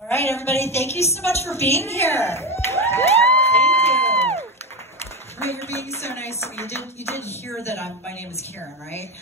All right, everybody, thank you so much for being here. Thank you. You're being so nice to me. You did, you did hear that I'm, my name is Karen, right?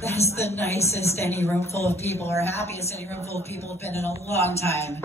That's the nicest any room full of people, or happiest any room full of people have been in a long time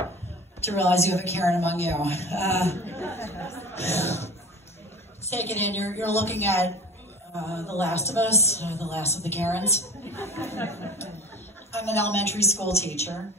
to realize you have a Karen among you. Uh, take it in. You're, you're looking at uh, The Last of Us, uh, The Last of the Karens. I'm an elementary school teacher.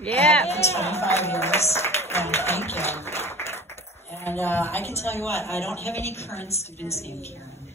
Yeah. For 25 years. Yeah, thank you. And uh, I can tell you what, I don't have any current students named Karen.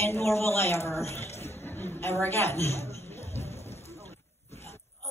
And nor will I ever, ever again.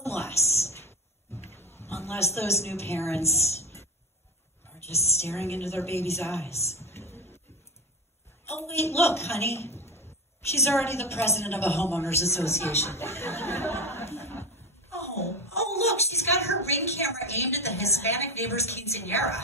Unless, unless those new parents are just staring into their baby's eyes. Wait, look, honey. She's already the president of a homeowners association. Oh, oh, look, she's got her ring camera aimed at the Hispanic neighbor's quinceanera.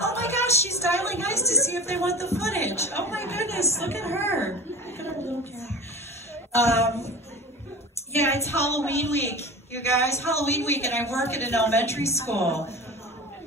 Oh my gosh, she's dialing ice to see if they want the footage. Oh my goodness, look at her. Look at her little camera. Um, yeah, it's Halloween week, you guys. Halloween week, and I work at an elementary school.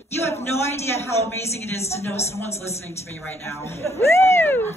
You have no idea how amazing it is to know someone's listening to me right now. Woo!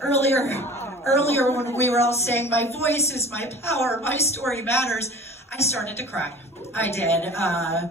earlier earlier when we were all saying my voice is my power my story matters i started to cry i did uh,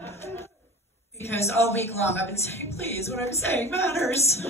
because all week long i've been saying please what i'm saying matters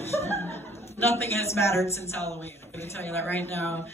nothing has mattered since halloween i'm going to tell you that right now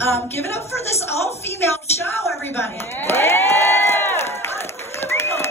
um, give it up for this all-female show everybody Yeah! Unbelievable.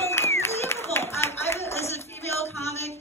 Unbelievable. I, I, as a female comic,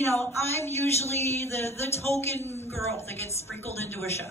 you know, I'm usually the, the token girl that gets sprinkled into a show,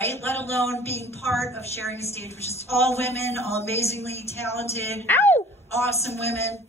right? Let alone being part of sharing a stage with just all women, all amazingly talented, Ow! awesome women.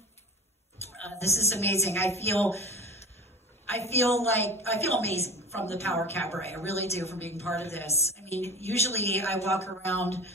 Uh, this is amazing. I feel, I feel like, I feel amazing from the Power Cabaret. I really do from being part of this. I mean, usually I walk around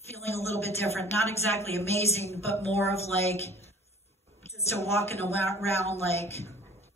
feeling a little bit different. Not exactly amazing, but more of like just a walking around like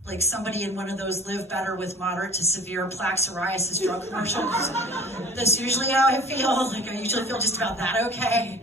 like somebody in one of those live better with moderate to severe plaque psoriasis drug commercials. That's usually how I feel. Like I usually feel just about that okay.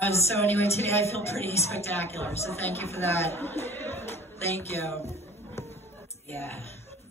Uh, so anyway, today I feel pretty spectacular. So thank you for that. Thank you. Yeah,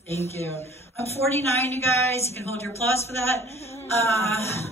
thank you. I'm 49, you guys. You can hold your applause for that. Uh,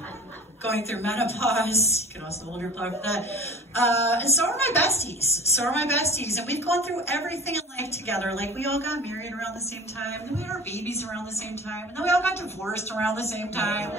going through menopause. You can also hold your applause for that. Uh, and so are my besties. So are my besties. And we've gone through everything in life together. Like we all got married around the same time. And then we had our babies around the same time. And then we all got divorced around the same time.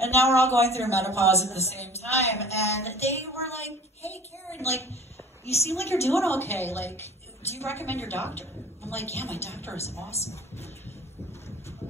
And now we're all going through menopause at the same time. And they were like, hey, Karen, like, you seem like you're doing okay. Like, do you recommend your doctor? I'm like, yeah, my doctor is awesome.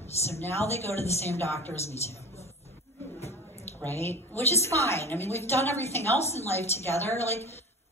So now they go to the same doctor as me too right? Which is fine. I mean, we've done everything else in life together. Like,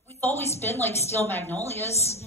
we've always been like steel magnolias,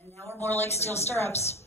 and now we're more like steel stirrups.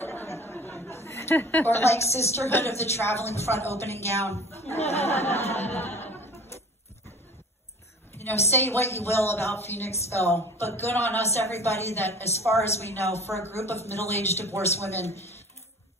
or like Sisterhood of the Traveling Front Opening Gown. You know, say what you will about Phoenixville, but good on us, everybody, that as far as we know, for a group of middle aged divorced women,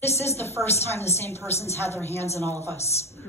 this is the first time the same person's had their hands in all of us.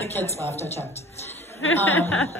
the kids laughed, I checked. Um,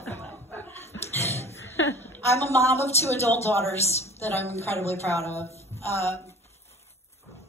I'm a mom of two adult daughters that I'm incredibly proud of. Um,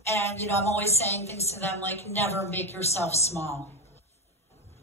and, you know, I'm always saying things to them like, never make yourself small.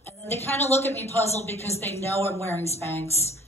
And then they kind of look at me puzzled because they know I'm wearing Spanx.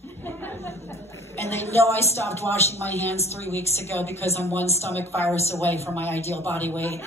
And they know I stopped washing my hands three weeks ago because I'm one stomach virus away from my ideal body weight.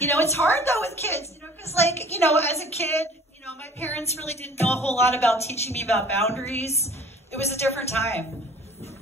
you know, it's hard though with kids, you know, because like, you know, as a kid, you know, my parents really didn't know a whole lot about teaching me about boundaries. It was a different time.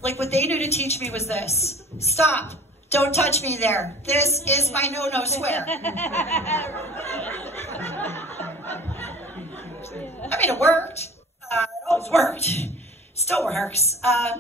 Like what they knew to teach me was this. Stop. Don't touch me there. This is my no-no swear. I mean, it worked. Uh, it always worked. Still works. Uh,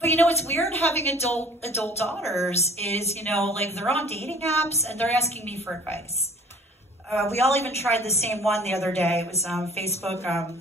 but you know, it's weird having adult adult daughters. Is you know, like they're on dating apps and they're asking me for advice. Uh, we all even tried the same one the other day. It was um, Facebook um,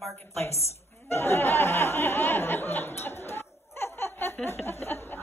Marketplace.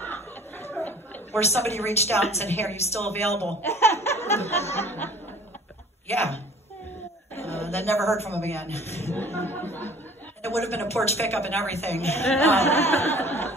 where somebody reached out and said, "Hey, are you still available?" yeah. Uh, then never heard from him again. and it would have been a porch pickup and everything. Um,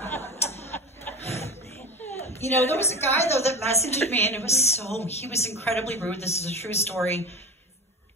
you know, there was a guy though that messaged me, and it was so he was incredibly rude. This is a true story.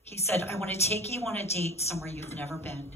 He said, "I want to take you on a date somewhere you've never been."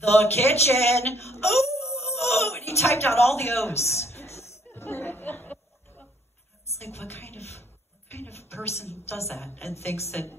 The kitchen. Oh, and he typed out all the O's. Like, what kind of what kind of person does that and thinks that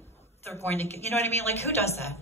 they're going to get, you know what I mean? Like, who does that?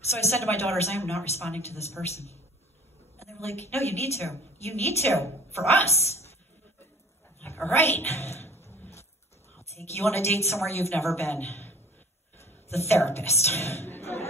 So I said to my daughters, I am not responding to this person. And they were like, no, you need to. You need to for us. Like, all right. I'll take you on a date somewhere you've never been. The therapist.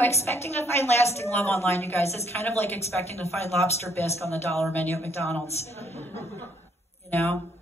know, expecting to find lasting love online, you guys, is kind of like expecting to find lobster bisque on the dollar menu at McDonald's. You know?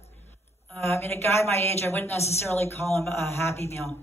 Uh, I mean, a guy my age, I wouldn't necessarily call him a happy meal.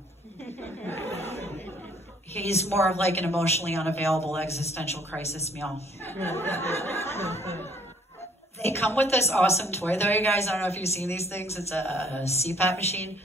He's more of like an emotionally unavailable existential crisis meal. They come with this awesome toy, though, you guys. I don't know if you've seen these things. It's a, a CPAP machine.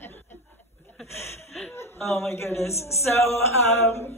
oh my goodness. So, um,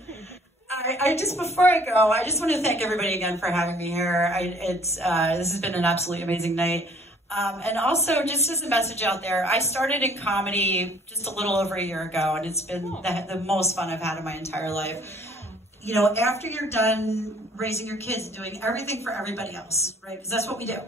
I, I, just before I go, I just want to thank everybody again for having me here. I, it's uh, this has been an absolutely amazing night. Um, and also, just as a message out there, I started in comedy just a little over a year ago, and it's been the, the most fun I've had in my entire life. You know, after you're done raising your kids and doing everything for everybody else, right? Because that's what we do,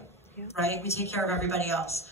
right? We take care of everybody else.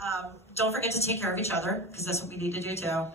Um, don't forget to take care of each other, because that's what we need to do too.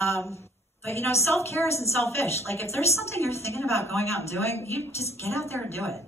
Um, but you know, self care isn't selfish. Like if there's something you're thinking about going out and doing, you just get out there and do it.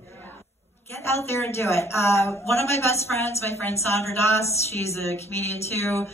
Get out there and do it. Uh, one of my best friends, my friend Sandra Das, she's a comedian too.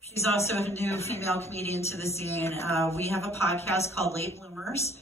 She's also a new female comedian to the scene. Uh, we have a podcast called Late Bloomers,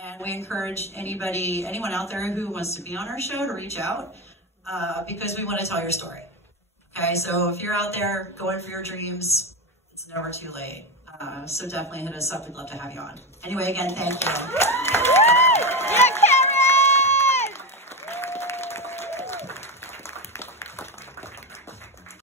and we encourage anybody, anyone out there who wants to be on our show to reach out uh, because we want to tell your story. Okay, so if you're out there going for your dreams, it's never too late. Uh, so definitely hit us up. We'd love to have you on. Anyway, again, thank you.